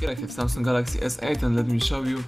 Here I have Samsung Galaxy S8 and let me show you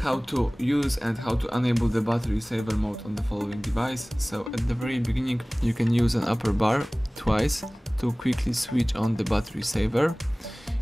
how to use and how to enable the battery saver mode on the following device. So at the very beginning you can use an upper bar twice to quickly switch on the battery saver.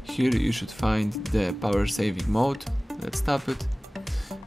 Here you should find the power saving mode. Let's tap it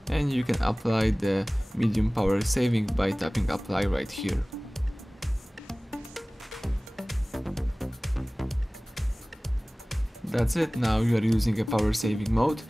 and you can apply the medium power saving by tapping apply right here. That's it, now you are using a power saving mode.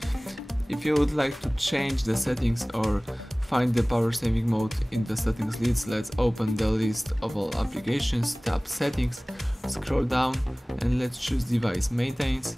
If you would like to change the settings or find the power saving mode in the settings list, let's open the list of all applications, tap settings, scroll down and let's choose device maintenance,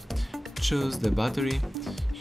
choose the battery,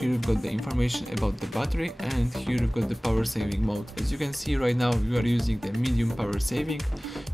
here you've got the information about the battery and here you've got the power saving mode. As you can see right now you are using the medium power saving.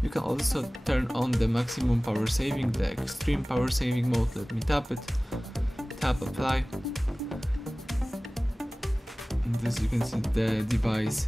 You can also turn on the maximum power saving, the extreme power saving mode. Let me tap it, tap apply. And as you can see the device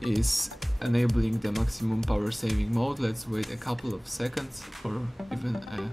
is enabling the maximum power saving mode. Let's wait a couple of seconds or even a,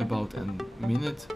about a minute.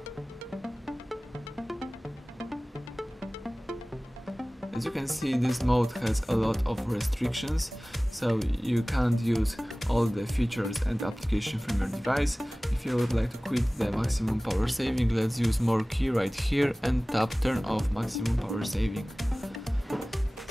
As you can see this mode has a lot of restrictions so you can't use all the features and application from your device. If you would like to quit the maximum power saving let's use more key right here and tap turn off maximum power saving.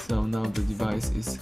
So now the device is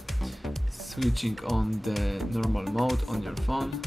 switching on the normal mode on your phone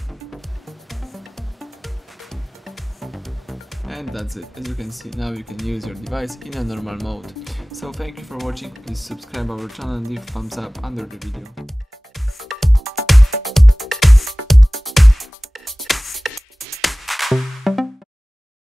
and that's it as you can see now you can use your device in a normal mode so thank you for watching. Please subscribe our channel and leave thumbs up under the video